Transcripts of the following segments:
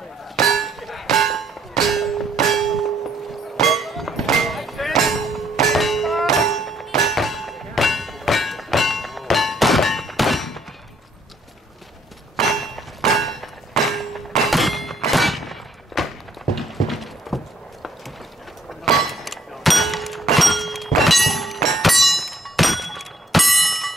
Yeah.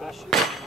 Fecha.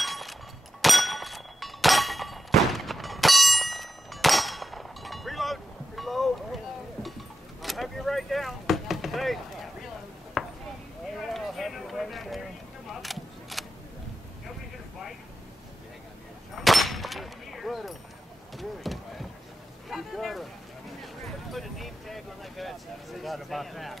about that?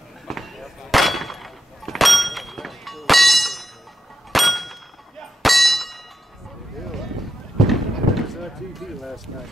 TV last night.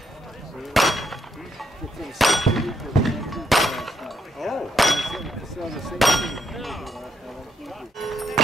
It's on TV last night. Oh! It's on the same thing last night.